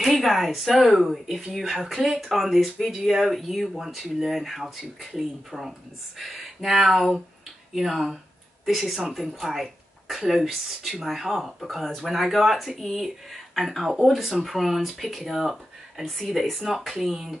Okay guys, so if you have clicked on this video, you want to learn how to clean prawns. Now, you know, this is something quite close to my heart because when I go out to eat and I'll order some prawns, pick it up and see that it's not cleaned,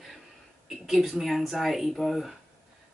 it gives me anxiety, bro.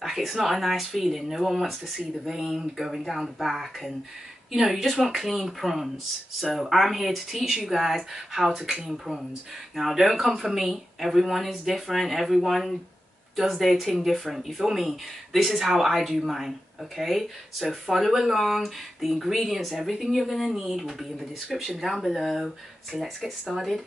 Like it's not a nice feeling. No one wants to see the vein going down the back and you know, you just want clean prawns. So I'm here to teach you guys how to clean prawns. Now, don't come for me. Everyone is different. Everyone does their thing different. You feel me? This is how I do mine. Okay, so follow along. The ingredients, everything you're gonna need will be in the description down below. So let's get started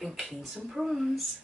and clean some prawns.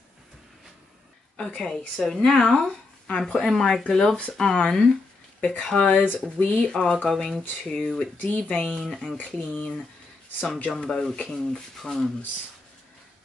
Okay, so now I'm putting my gloves on because we are going to devein and clean some jumbo king prawns.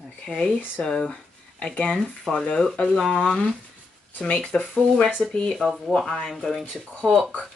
Okay, so again, follow along to make the full recipe of what I'm going to cook.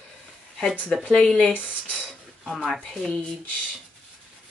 Head to the playlist on my page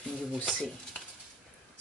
and you will see.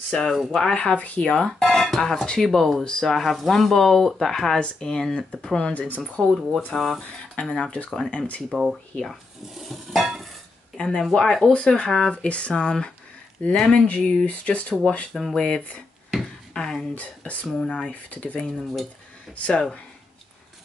So what I have here, I have two bowls. So I have one bowl that has in the prawns in some cold water and then I've just got an empty bowl here. And then what I also have is some lemon juice just to wash them with and a small knife to devein them with. So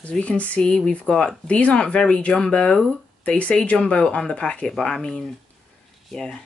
as we can see, we've got, these aren't very jumbo. They say jumbo on the packet, but I mean, yeah,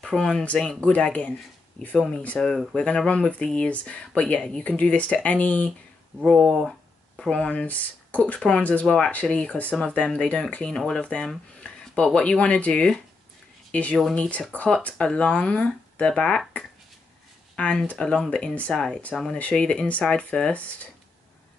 prawns ain't good again. You feel me? So we're going to run with these. But yeah, you can do this to any raw prawns, cooked prawns as well actually, because some of them, they don't clean all of them. But what you want to do is you'll need to cut along the back and along the inside. So I'm going to show you the inside first.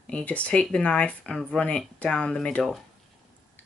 And you just take the knife and run it down the middle,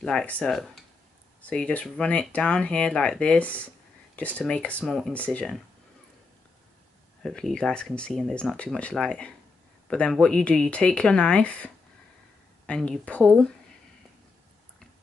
like so. So you just run it down here like this, just to make a small incision hopefully you guys can see and there's not too much light. But then what you do you take your knife and you pull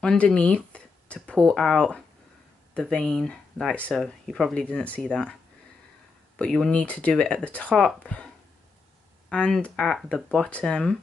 underneath to pull out the vein like so. You probably didn't see that. But you will need to do it at the top and at the bottom.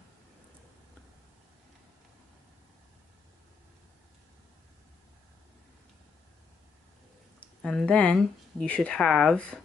And then you should have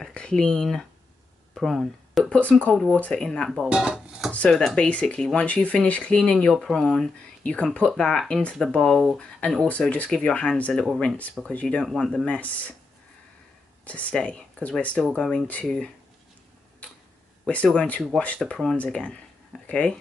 a clean prawn. Put some cold water in that bowl so that basically once you finish cleaning your prawn, you can put that into the bowl and also just give your hands a little rinse because you don't want the mess to stay because we're still going to we're still going to wash the prawns again okay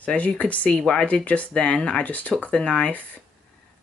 so as you could see what I did just then I just took the knife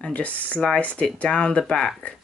and just sliced it down the back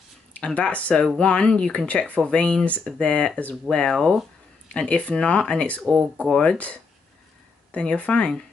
and that's so one you can check for veins there as well. And if not and it's all good then you're fine.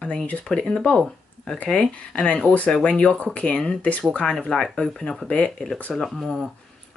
And then you just put it in the bowl okay? And then also when you're cooking this will kind of like open up a bit. It looks a lot more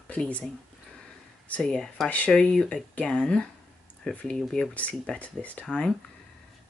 pleasing. So yeah if I show you again hopefully you'll be able to see better this time.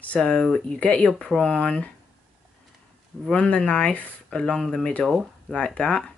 So you get your prawn run the knife along the middle like that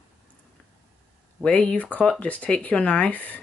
where you've cut, just take your knife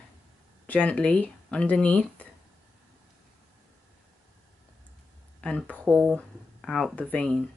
gently underneath and pull out the vein.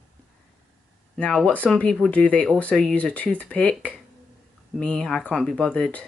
Now what some people do, they also use a toothpick. Me, I can't be bothered.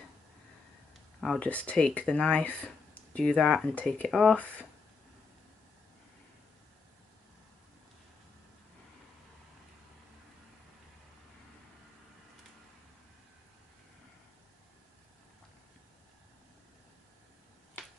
I'll just take the knife, do that and take it off.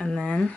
And then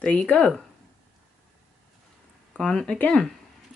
there you go. Gone again.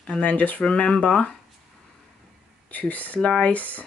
And then just remember to slice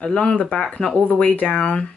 along the back not all the way down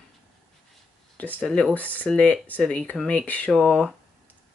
just a little slit so that you can make sure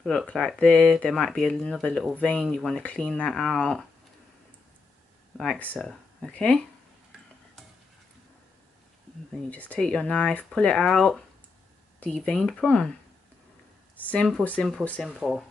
look like there. There might be another little vein. You want to clean that out like so okay? And then you just take your knife pull it out deveined prawn. Simple, simple, simple.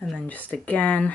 And then just again,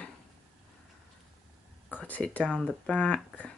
cut it down the back.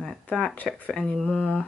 like that check for any more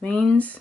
veins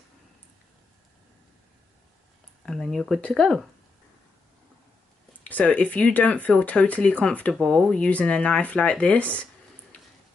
and then you're good to go so if you don't feel totally comfortable using a knife like this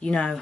you know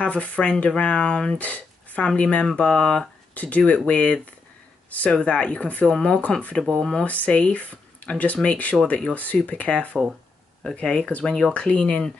have a friend around family member to do it with so that you can feel more comfortable more safe and just make sure that you're super careful okay because when you're cleaning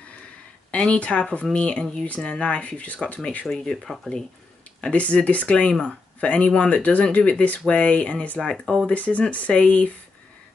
any type of meat and using a knife, you've just got to make sure you do it properly. And this is a disclaimer for anyone that doesn't do it this way and is like, oh, this isn't safe.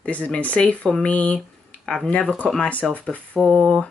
This has been safe for me. I've never cut myself before.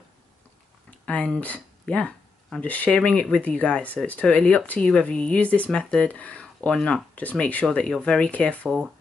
And yeah, I'm just sharing it with you guys. So it's totally up to you whether you use this method or not. Just make sure that you're very careful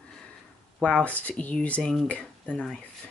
whilst using the knife.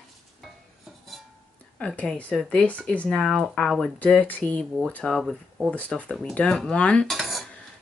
Okay, so this is now our dirty water with all the stuff that we don't want.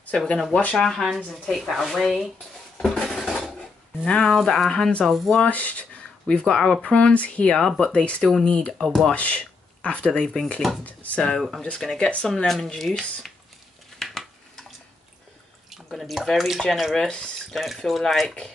So we're going to wash our hands and take that away. Now that our hands are washed, we've got our prawns here, but they still need a wash after they've been cleaned. So I'm just going to get some lemon juice. I'm going to be very generous. Don't feel like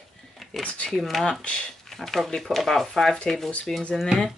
it's too much. I probably put about five tablespoons in there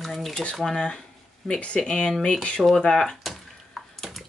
and then you just want to mix it in make sure that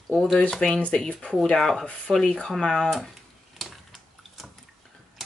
all those veins that you've pulled out have fully come out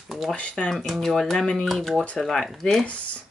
wash them in your lemony water like this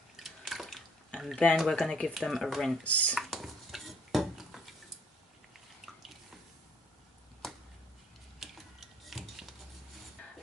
and then we're going to give them a rinse.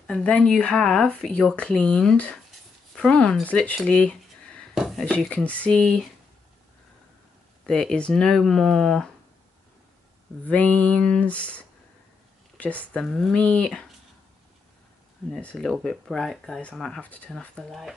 And then you have your cleaned prawns. Literally as you can see there is no more veins just the meat. And it's a little bit bright guys. I might have to turn off the light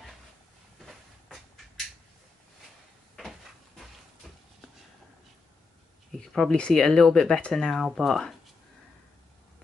you can probably see it a little bit better now but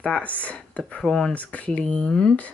that's the prawns cleaned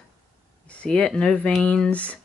you see it no veins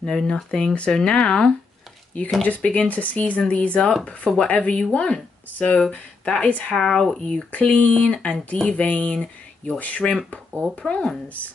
no nothing so now you can just begin to season these up for whatever you want. So that is how you clean and devein your shrimp or prawns.